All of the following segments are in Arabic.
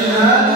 Krishna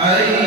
عليه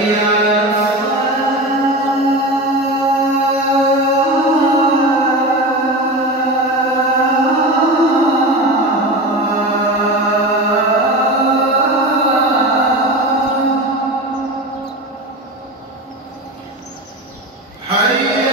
Hayya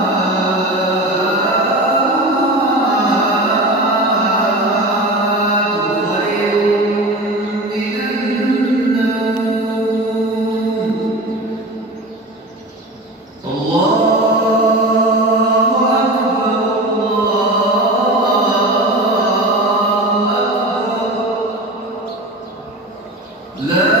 لا